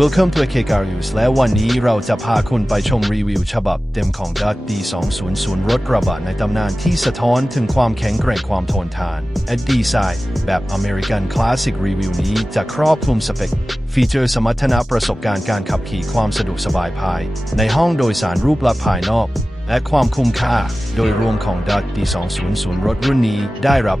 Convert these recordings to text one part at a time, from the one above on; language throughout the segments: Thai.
Welcome to AK Reviews และวันนี้เราจะพาคุณไปชมรีวิวฉบับเต็มของดัตดี200 รถกระบะในตำนานที่สะท้อนถึงความแข็งแกร่งความทนทานและดีไซน์แบบอเมริกันคลาสสิกรีวิวนี้จะครอบคลุมสเปค ฟีเจอร์สมรรถนะประสบการณ์การขับขี่ความสะดวกสบายภาย ในห้องโดยสารรูปลักษณ์ภายนอก และความคุ้มค่า โดยรวมของดัตดี200 รถรุ่นนี้ได้รับ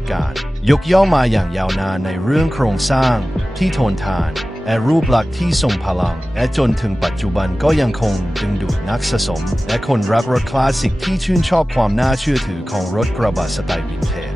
การ ยกย่องมาอย่างยาวนานในเรื่องโครงสร้างที่ทนทาน และรูปลักษณ์ที่ทรงพลัง และจนถึงปัจจุบันก็ยังคงดึงดูดนักสะสม และคนรักรถคลาสสิกที่ชื่นชอบความน่าเชื่อถือของรถกระบะสไตล์วินเทจ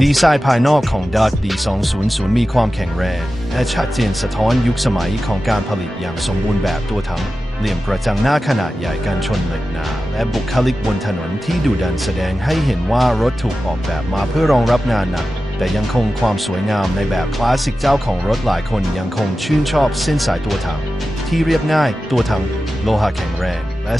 ดีไซน์ภายนอกของดัตดี200 มีความแข็งแรง และชัดเจนสะท้อนยุคสมัยของการผลิตอย่างสมบูรณ์แบบตัวทั้งเหลี่ยมกระจังหน้าขนาดใหญ่การชนเหล็กหนา และบุคลิกบนถนนที่ดุดันแสดงให้เห็นว่ารถถูกออกแบบมาเพื่อรองรับงานหนัก แต่ยังคงความสวยงามในแบบคลาสสิกเจ้าของรถหลายคนยังคงชื่นชอบเส้นสายตัวถัง ที่เรียบง่ายตัวถัง โลหะแข็งแรง และ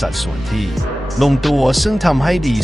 สัดส่วนที่ ลงตัวซึ่งทำให้ดี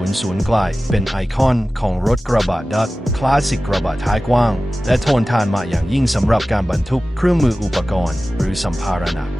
200 กลาย เป็นไอคอนของรถกระบะดัตคลาสสิกกระบะท้ายกว้าง และทนทานมาอย่างยิ่งสำหรับการบรรทุกเครื่องมืออุปกรณ์ หรือสัมภาระหนัก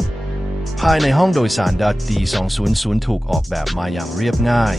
ภายในห้องโดยสารดัตดี 200 ถูกออกแบบมาอย่างเรียบง่าย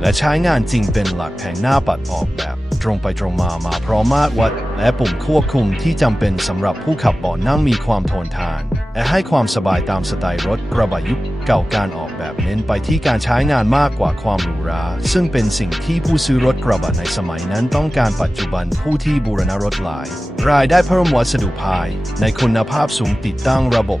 และใช้งานจริงเป็นหลักแผงหน้าปัดออกแบบ ตรงไปตรงมามาพร้อมมาตรวัด และปุ่มควบคุมที่จำเป็นสำหรับผู้ขับเบาะนั่งมีความทนทาน และให้ความสบายตามสไตล์รถกระบะยุคเก่าการออกแบบเน้นไปที่การใช้งานมากกว่าความหรูหรา ซึ่งเป็นสิ่งที่ผู้ซื้อรถกระบะในสมัยนั้นต้องการปัจจุบันผู้ที่บูรณะรถหลาย รายได้เพิ่มวัสดุภาย ในคุณภาพสูงติดตั้งระบบ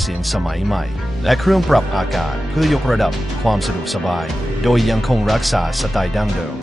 เสียงสมัยใหม่ และเครื่องปรับอากาศเพื่อยกระดับความสะดวกสบาย โดยยังคงรักษาสไตล์ดั้งเดิม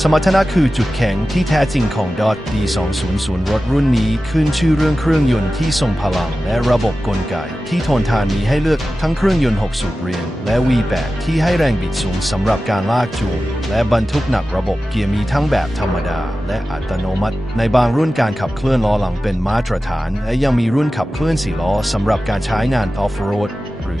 สมรรถนะคือจุดแข็งที่แท้จริงของ Dot D200 รถรุ่นนี้ขึ้นชื่อเรื่องเครื่องยนต์ที่ทรงพลัง และระบบกลไกที่ทนทานมีให้เลือกทั้งเครื่องยนต์ 6 สูบเรียง และ V8 ที่ให้แรงบิดสูงสำหรับการลากจูง และบรรทุกหนักระบบเกียร์มีทั้งแบบธรรมดา และอัตโนมัติ ในบางรุ่นการขับเคลื่อนล้อหลังเป็นมาตรฐาน และยังมีรุ่นขับเคลื่อนสี่ล้อสำหรับการใช้งานออฟโรดหรือ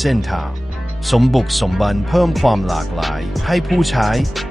เส้นทาง สมบุกสมบันเพิ่มความหลากหลาย ให้ผู้ใช้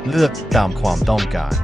เลือกตามความต้องการ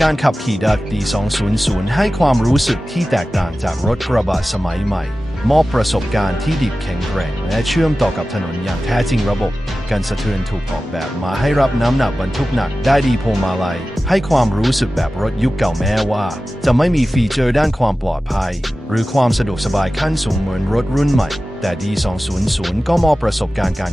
การขับขี่ดักดี 200 ให้ความรู้สึกที่แตกต่างจากรถกระบะสมัยใหม่ มอบประสบการณ์ที่ดิบแข็งแกร่ง และเชื่อมต่อกับถนนอย่างแท้จริงระบบ การสะเทือนถูกออกแบบมาให้รับน้ำหนักบรรทุกหนักได้ดีพวงมาลัย ให้ความรู้สึกแบบรถยุคเก่าแม้ว่า จะไม่มีฟีเจอร์ด้านความปลอดภัย หรือความสะดวกสบายขั้นสูงเหมือนรถรุ่นใหม่ แต่ D200 ก็มอบประสบการณ์การ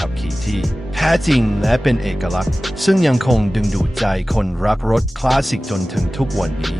ขับขี่ที่แท้จริงและเป็นเอกลักษณ์ ซึ่งยังคงดึงดูดใจคนรักรถคลาสสิกจนถึงทุกวันนี้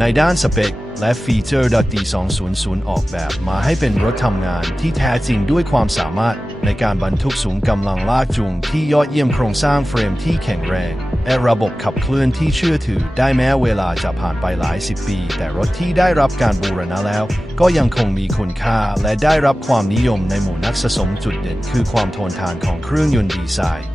ในด้านสเปค และฟีเจอร์ D200 ออกแบบมาให้เป็นรถทำงานที่แท้จริงด้วยความสามารถในการบรรทุกสูงกำลังลากจูงที่ยอดเยี่ยมโครงสร้างเฟรมที่แข็งแรงและระบบขับเคลื่อนที่เชื่อถือได้แม้เวลาจะผ่านไปหลายสิบปี แต่รถที่ได้รับการบูรณะแล้ว ก็ยังคงมีคุณค่าและได้รับความนิยมในหมู่นักสะสมจุดเด่น คือความทนทานของเครื่องยนต์ดีไซน์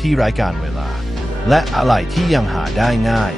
ที่ไร้การเวลา และอะไหล่ที่ยังหาได้ง่าย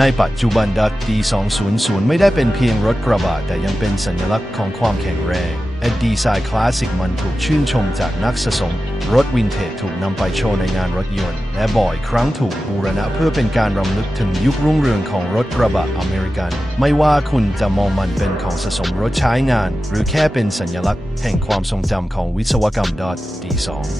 ในปัจจุบันดัตดี200 ไม่ได้เป็นเพียงรถกระบะแต่ยังเป็นสัญลักษณ์ของความแข็งแรงและดีไซน์คลาสสิกมันถูกชื่นชมจากนักสะสม รถวินเทจถูกนำไปโชว์ในงานรถยนต์ และบ่อยครั้งถูกบูรณะเพื่อเป็นการรำลึกถึงยุครุ่งเรืองของรถกระบะอเมริกัน ไม่ว่าคุณจะมองมันเป็นของสะสมรถใช้งาน หรือแค่เป็นสัญลักษณ์แห่งความทรงจำของวิศวกรรมดอทดี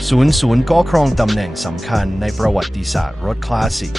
200ก็ครองตำแหน่งสำคัญในประวัติศาสตร์รถคลาสสิก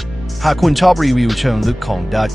หากคุณชอบรีวิวเชิงลึกของ d a t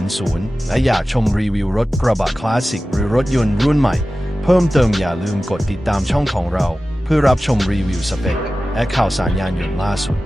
200 และอยากชมรีวิวรถกระบะคลาสสิก หรือรถยนต์รุ่นใหม่ เพิ่มเติมอย่าลืมกดติดตามช่องของเรา เพื่อรับชมรีวิวสเปคและข่าวสารยานยนต์ล่าสุด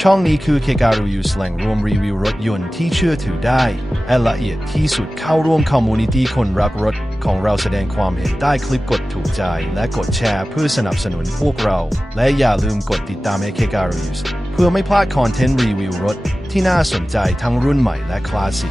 ช่องนี้คือเคการรีวิวแหล่งรวมรีวิวรถยนต์ที่เชื่อถือได้และละเอียดที่สุดเข้าร่วมคอมมูนิตี้คนรักรถของเราแสดงความเห็นใต้คลิปกดถูกใจ และกดแชร์เพื่อสนับสนุนพวกเรา และอย่าลืมกดติดตาม AK Car Reviews เพื่อไม่พลาดคอนเทนต์รีวิวรถ ที่น่าสนใจทั้งรุ่นใหม่และคลาสสิก